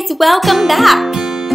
guys, welcome back.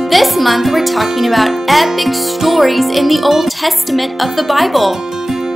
This month we're talking about epic stories in the Old Testament of the Bible.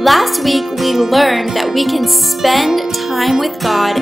Last week we learned that we can spend time with God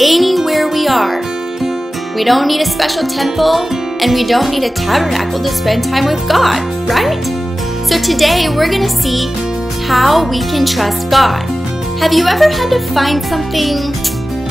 anywhere we are. We don't need a special temple and we don't need a tabernacle to spend time with God, right? So today we're going to see how we can trust God. Have you ever had to find something,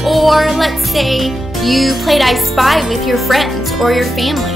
or let's say you played I Spy with your friends or your family?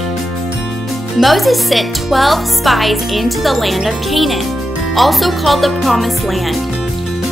Moses sent 12 spies into the land of Canaan, also called the Promised Land.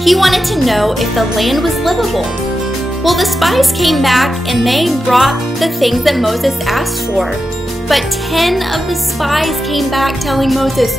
He wanted to know if the land was livable. Well, the spies came back and they brought the things that Moses asked for. But 10 of the spies came back telling Moses,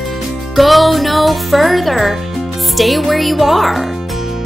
Go no further, stay where you are.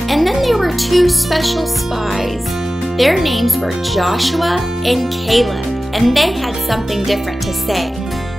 And then there were two special spies. Their names were Joshua and Caleb, and they had something different to say.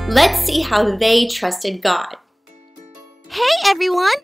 Let's see how they trusted God. Hey everyone!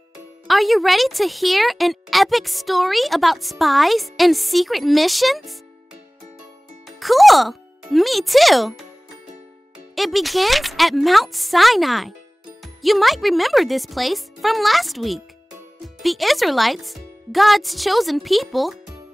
Are you ready to hear an epic story about spies and secret missions? Cool! Me too! It begins at Mount Sinai. You might remember this place from last week. The Israelites, God's chosen people,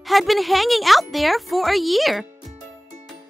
had been hanging out there for a year.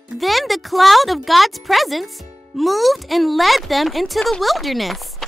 Then the cloud of God's presence moved and led them into the wilderness.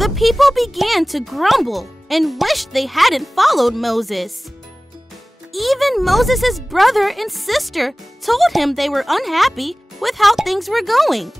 The people began to grumble and wish they hadn't followed Moses. Even Moses' brother and sister told him they were unhappy with how things were going.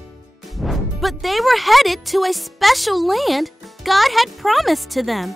But they were headed to a special land God had promised to them.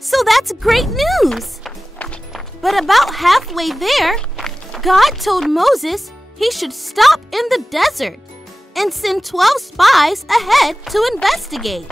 So that's great news! But about halfway there, God told Moses he should stop in the desert and send 12 spies ahead to investigate.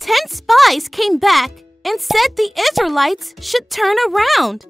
Ten spies came back and said the Israelites should turn around.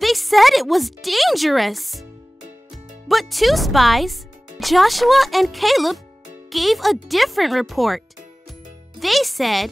They said it was dangerous. But two spies, Joshua and Caleb, gave a different report. They said,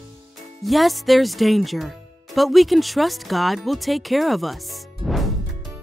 Yes, there's danger, but we can trust God will take care of us.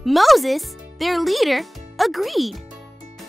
Moses, their leader, agreed.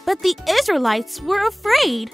But the Israelites were afraid.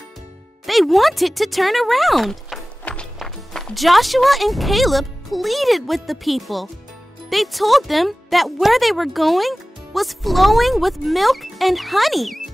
They wanted to turn around. Joshua and Caleb pleaded with the people. They told them that where they were going was flowing with milk and honey.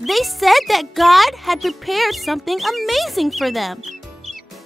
They said that God had prepared something amazing for them.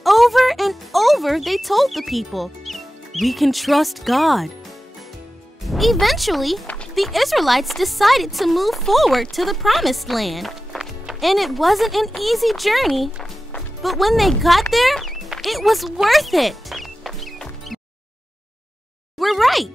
Over and over, they told the people, We can trust God. Eventually, the Israelites decided to move forward to the Promised Land. And it wasn't an easy journey, but when they got there, it was worth it. We're right.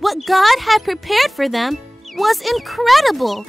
What God had prepared for them was incredible.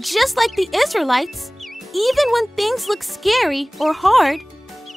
Just like the Israelites, even when things look scary or hard,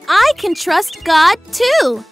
I can trust God too.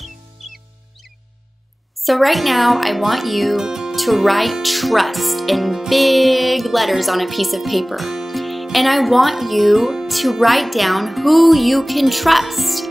So, right now, I want you to write trust in big letters on a piece of paper. And I want you to write down who you can trust.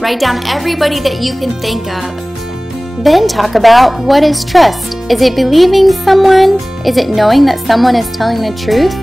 Write down everybody that you can think of. Then talk about what is trust. Is it believing someone? Is it knowing that someone is telling the truth?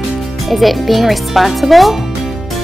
Is it being responsible?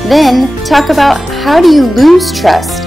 Then talk about how do you lose trust?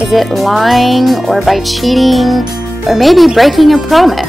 Is it lying or by cheating or maybe breaking a promise?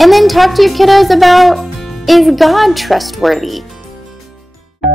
And then talk to your kiddos about is God trustworthy?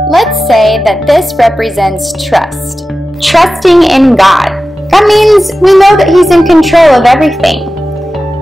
Let's say that this represents trust. Trusting in God. That means we know that He's in control of everything.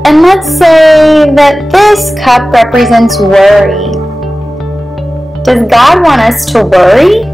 And let's say that this cup represents worry. Does God want us to worry?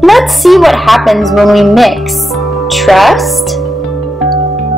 Let's see what happens when we mix trust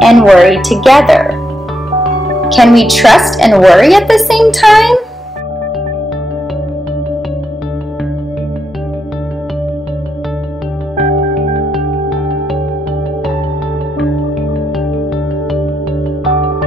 and worry together. Can we trust and worry at the same time?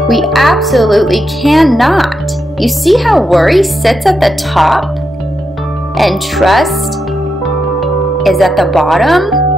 We absolutely cannot. You see how worry sits at the top and trust is at the bottom?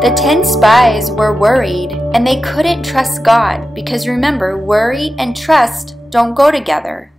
The ten spies were worried and they couldn't trust God because remember, worry and trust don't go together.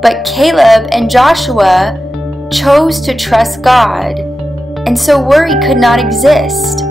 But Caleb and Joshua chose to trust God, and so worry could not exist.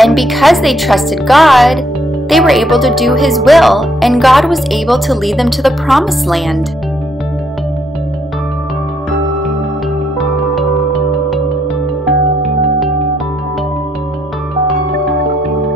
And because they trusted God, they were able to do His will, and God was able to lead them to the promised land.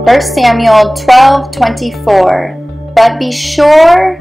1 Samuel 12:24 But be sure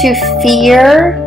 to fear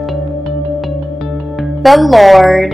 the Lord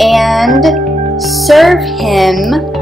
and serve him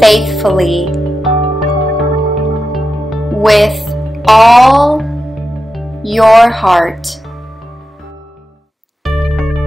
faithfully with all your heart.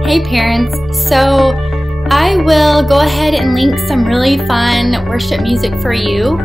Hey parents, so I will go ahead and link some really fun worship music for you.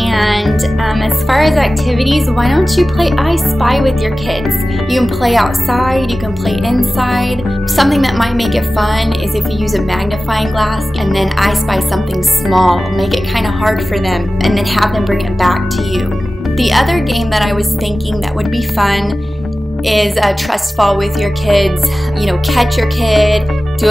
And um, as far as activities, why don't you play I Spy with your kids? You can play outside, you can play inside. Something that might make it fun is if you use a magnifying glass and then I spy something small, make it kind of hard for them, and then have them bring it back to you. The other game that I was thinking that would be fun is a trust fall with your kids. You know, catch your kid, do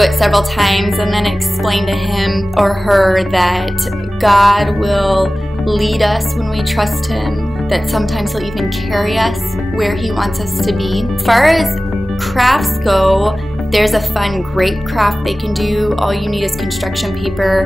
it several times and then explain to him or her that God will lead us when we trust Him, that sometimes He'll even carry us where He wants us to be. As far as crafts go, there's a fun grape craft they can do. All you need is construction paper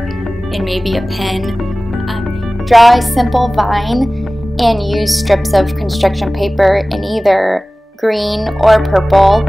and maybe a pen. Um, Draw a simple vine and use strips of construction paper in either green or purple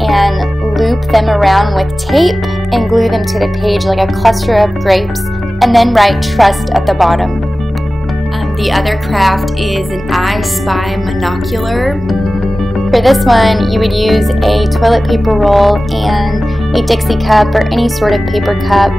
and loop them around with tape and glue them to the page like a cluster of grapes and then write trust at the bottom. Um, the other craft is an I Spy monocular. For this one, you would use a toilet paper roll and a Dixie cup or any sort of paper cup.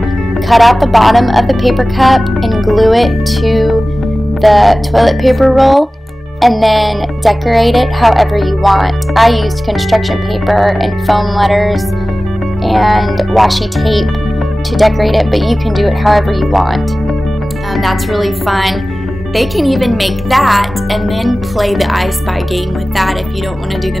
Cut out the bottom of the paper cup and glue it to the toilet paper roll and then decorate it however you want. I used construction paper and foam letters and washi tape to decorate it, but you can do it however you want. Um, that's really fun. They can even make that and then play the I Spy game with that if you don't want to do the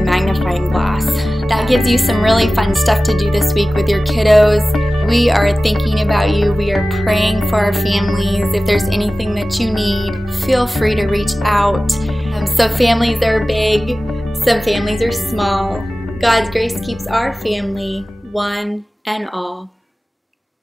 magnifying glass. That gives you some really fun stuff to do this week with your kiddos. We are thinking about you. We are praying for our families. If there's anything that you need, feel free to reach out. Um, some families are big, some families are small. God's grace keeps our family one and all.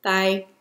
Bye.